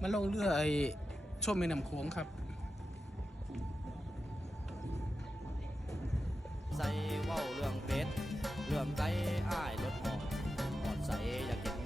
มาลงเรือไอ้ช่วงแม่น้ำโขงครับ ใส่เว้าเรื่องเป็ดเรื่องไก่อ้ายรถหอดหอดใส่อยากกิน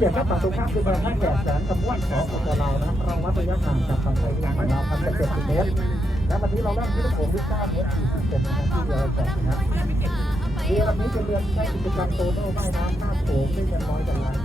ถ้าที่เกียรตรับปากสุภาพคือบร์ห้าแปดแสนกำม้วนของอเราวนะครับเราวัดระยะห่างจากฝั่งไทยการของเราพันเจ็ดสิบเมตร และวันนี้เราได้ที่ลูกโป่งลูกก้านเมตรสี่สิบเซนนะครับที่เรือแจกนะเรือลำนี้เป็นเรือใช้กิจกรรมโตโน่ว่ายน้ำข้ามโขงได้เงินน้อยจังเลย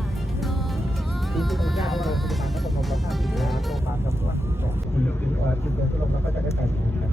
ทีมที่มีญาติเราปฏิบัตินักปรมเราข้ามสิบล้านโรงพยาบาลจำนวนสองทีมทีมเอ่อทีมเรือที่ลงเราก็จะได้ไปนะครับ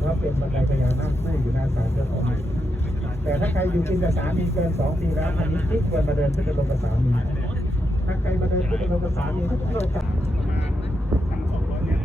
แล้วเป็นบันไดพญานาคไม่อยู่หน้าศาลเจ้าของ แต่ถ้าใครอยู่กินกับสามีเกินสองปีแล้วอันนี้ที่ควรมาเดินขึ้นไปลงกับสามีถ้าใครมาเดินขึ้นไปลงกับสามีทุกเที่ยวจับพันสองร้อยเนี่ย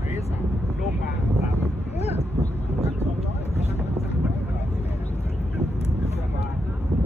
ไอ้สามลงมาสามพันสองร้อย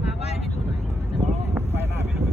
มาไหว้ให้ดูหน่อยไหว้หน้าไปดู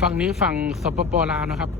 ฝั่งนี้ฝั่งสปปลาวนะครับ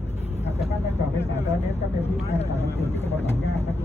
จากบ้านจะจอดไปสามร้อยเมตรก็เป็นที่ทางสามสิบที่ตำบลหนองย่าครับ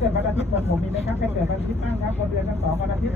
เกิดวันอาทิตย์ผมมีไหมครับใครเกิดวันอาทิตย์บ้างครับคนเดือนทั้งสองวันอาทิตย์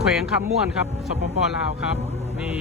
แขวงคำม่วนครับ สปปลาวครับ นี่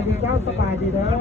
ายดีเจ้าสบายดีเด้อ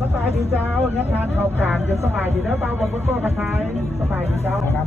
สบายดีเจ้าเนี่ยงานเขากลางจะสบายดีเด้อเบาบนบนโต๊ะกระชายสบายดีเจ้าครับ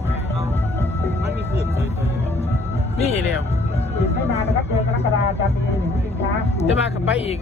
นี่เร็วอีกไม่นานนะครับเดือนกรกฎาคมจะมีหนึ่งสินค้าจะมาขับไปอีก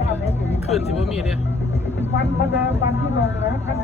คืนสิบ่มีเนี่ยวันวันเดิมวันที่ลงนะท่าน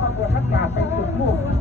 ขบวนทักกาศเป็นจุดลูกสามตัวตรง